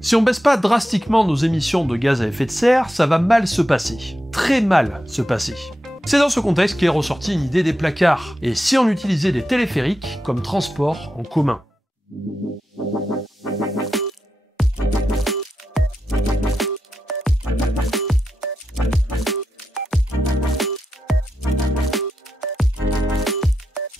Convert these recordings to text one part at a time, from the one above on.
Si on baisse pas drastiquement nos émissions de gaz à effet de serre, ça va mal se passer. Très mal se passer. C'est dans ce contexte qu'est ressortie une idée des placards, et si on utilisait des téléphériques comme transport en commun?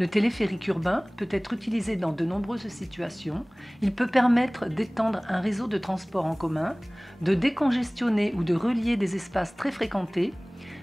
Le téléphérique urbain peut être utilisé dans de nombreuses situations. Il peut permettre d'étendre un réseau de transport en commun, de décongestionner ou de relier des espaces très fréquentés,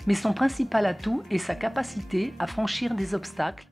mais son principal atout est sa capacité à franchir des obstacles.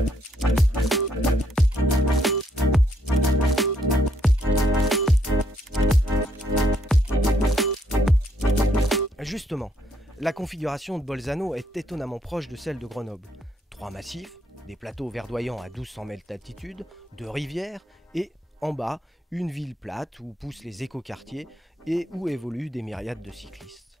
Justement, la configuration de Bolzano est étonnamment proche de celle de Grenoble. Trois massifs, des plateaux verdoyants à 1200 mètres d'altitude, deux rivières et, en bas, une ville plate où poussent les écoquartiers et où évoluent des myriades de cyclistes.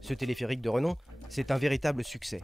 Ce téléphérique de renom, c'est un véritable succès.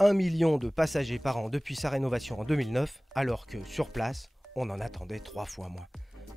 Un million de passagers par an depuis sa rénovation en 2009, alors que sur place, on en attendait trois fois moins.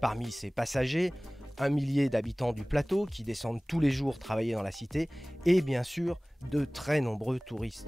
Parmi ces passagers, un millier d'habitants du plateau qui descendent tous les jours travailler dans la cité, et bien sûr de très nombreux touristes.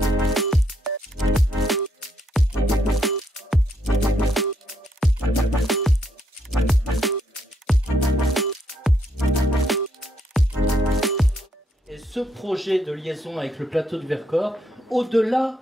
Et ce projet de liaison avec le plateau de Vercors, au-delà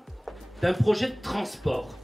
d'un projet de transport,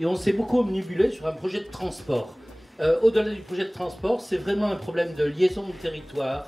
et on s'est beaucoup omnibulé sur un projet de transport, euh, au-delà du projet de transport, c'est vraiment un problème de liaison de territoire.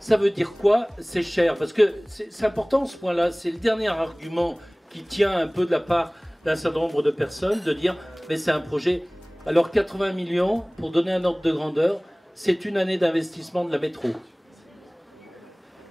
Ça veut dire quoi? C'est cher. Parce que c'est important ce point-là. C'est le dernier argument qui tient un peu de la part d'un certain nombre de personnes de dire mais c'est un projet. Alors 80 millions, pour donner un ordre de grandeur, c'est une année d'investissement de la métro.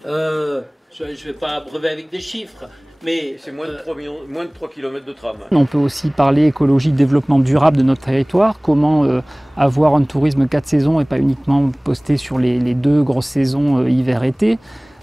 Euh, je ne vais pas abreuver avec des chiffres, mais c'est moins, de 3 moins de 3 km de tram. On peut aussi parler écologie, développement durable de notre territoire, comment euh, avoir un tourisme 4 saisons et pas uniquement posté sur les, deux grosses saisons euh, hiver-été.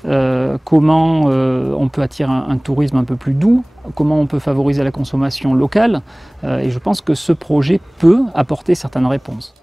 Euh, comment on peut attirer un, tourisme un peu plus doux, comment on peut favoriser la consommation locale? et je pense que ce projet peut apporter certaines réponses.